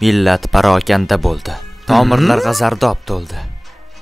millat parokanda bo'ldi. Tomirlarga zardob to'ldi.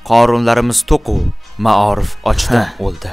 Qorunlarimiz to'qu maorif ochdan o'ldi.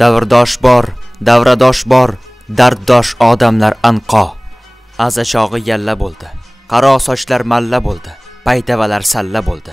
Davrdosh bor davradosh bor darddosh odamlar anqo. Aza chog'i yalla bo'ldi. Qaro sochlar malla bo'ldi. Paytavalar salla bo'ldi.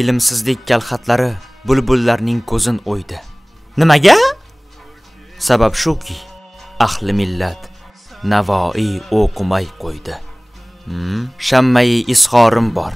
Ilmsizlik kalxatlari bulbullarning ko'zin o'ydi. Nimaga? Sabab shuki ahli millat navoiy o'qimay qo'ydi shammai izhorim bor.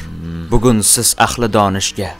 Bugun siz ahli donishga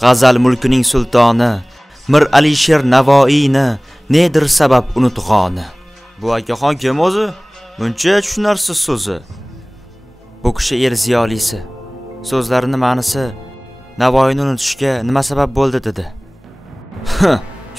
g'azal mulkining sultoni mir alisher navoiyni nedir sabab unutg'oni. Bu akaxon kim o'zi? Buncha tushunarsiz so'zi. Bu kishi er ziyolisi. So'zlarini ma'nisi navoiyni unutishga nima sabab bo'ldi dedi.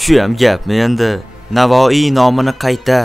Shu ham gapmi endi? Navoiy nomini qayta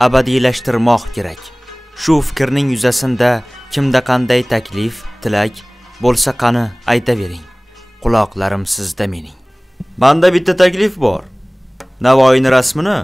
abadiylashtirmoq kerak shu fikrning yuzasida kimda qanday taklif tilak bo'lsa qani aytavering. Quloqlarim sizda mening. Manda bitta taklif bor. Navoiyni rasmini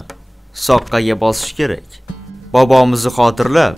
soqqaga bosish kerak. Bobomizni xotirlab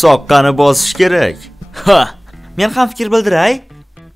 soqqani bosish kerak. Ha men ham fikr bildiray.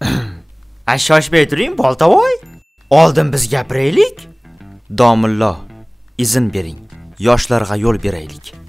A shoshmay turing boltavoy. Oldin biz gapiraylik. Domillo izn bering. Yoshlarga yo'l beraylik.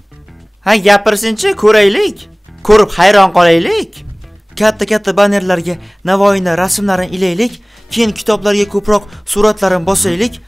Ha gapirsinchi ko'raylik. Ko'rib hayron qolaylik. Katta katta bannerlarga navoiyni rasmlarini ilaylik. Keyin kitoblarga ko'proq suratlarini bosaylik.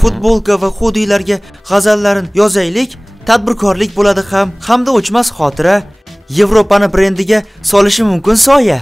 Futbolka va xudilarga g'azallarini yozaylik. Tadbirkorlik bo'ladi ham hamda o'chmas xotira. Yevropani brendiga solishi mumkin soya.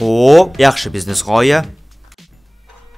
O yaxshi biznes g'oya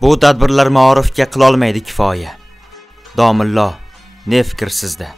bu tadbirlar maorifga qilolmaydi kifoya. Domillo ne fikr sizda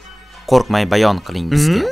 qo'rqmay bayon qiling bizga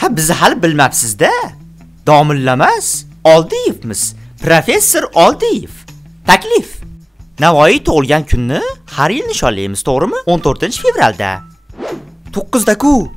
ha biz hali bilmabsizda. Domilla emas oldiyevmiz professor oldiyev taklif. Navoiy tug'ilgan kunni har yil nishonlaymiz to'g'rimi? 14 fevralda. 9da ku.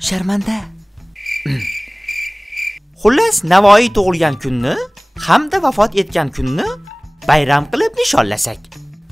Sharmanda. Xullas navoiy tug'ilgan kunni hamda vafot etgan kunni bayram qilib nishonlasak.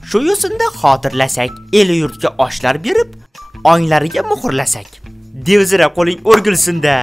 Shu yo'sinda xotirlasak el yurtga oshlar berib onglariga muhrlasak devzira qo'ling o'rgilsinda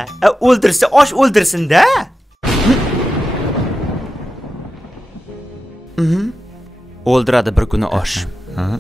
o'ldirsa osh o'ldirsinda o'ldiradi bir kuni osh.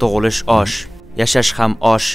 Tug'ilish osh yashash ham osh.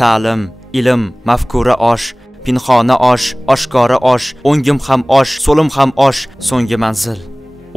Ta'lim ilm mafkura osh pinxona osh oshkora osh o'ngim ham osh so'lim ham osh so'nggi manzil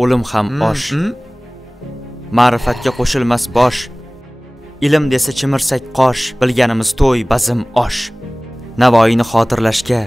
o'lim ham osh. Ma'rifatga qo'shilmas bosh ilm desa chimirsak qosh bilganimiz to'y bazm osh. Navoiyni xotirlashga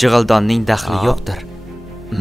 jig'ildonning daxli yo'qdir.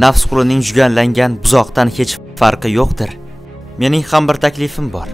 Nafs qulining juganlangan buzoqdan hech farqi yo'qdir. Mening ham bir taklifim bor.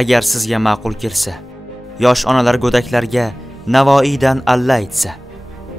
Agar sizga ma'qul kelsa yosh onalar go'daklarga navoiydan alla aytsa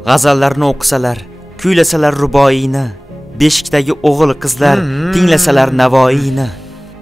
g'azallarni o'qisalar kuylasalar ruboiyni beshikdagi o'g'il qizlar tinglasalar navoiyni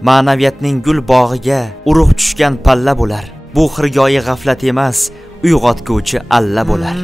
ma'naviyatning gul bog'iga urug' tushgan palla bo'lar bu xirgoyi g'aflat emas uyg'otguvchi alla bo'lar.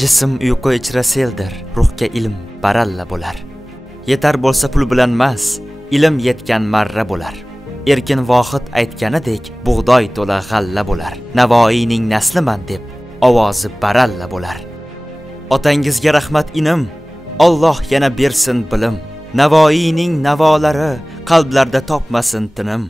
Jism uyqu ichra seldir ruhga ilm baralla bo'lar. Yetar bo'lsa pul bilan emas ilm yetgan marra bo'lar. Erkin vohid aytganidek bug'doy to'la g'alla bo'lar. Navoiyning nasliman deb ovozi baralla bo'lar. Otangizga rahmat inim Alloh yana bersin bilim. Navoiyning navolari qalblarda topmasin tinim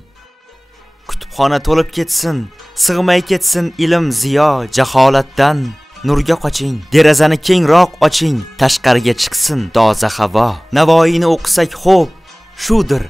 xona to'lib ketsin sig'may ketsin ilm ziyo jaholatdan. Nurga qoching derazani kengroq oching tashqariga chiqsin toza havo. Navoiyni o'qisak xo'p shudir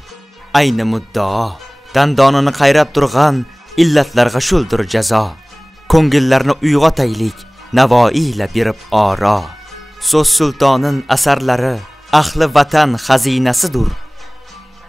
ayni muddao dandonini qayrab turgan illatlarga shuldir jazo. Ko'ngillarni uyg'otaylik navoiyla berib oro. So'z sultonin asarlari ahli vatan xazinasidir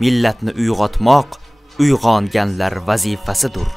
millatni uyg'otmoq uyg'onganlar vazifasidir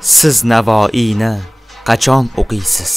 siz navoiyni qachon o'qiysiz?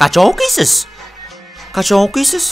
Qachon o'qiysiz? Qachon o'qiysiz?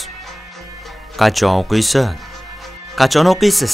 Qachon o'qiysan? Qachon o'qiysiz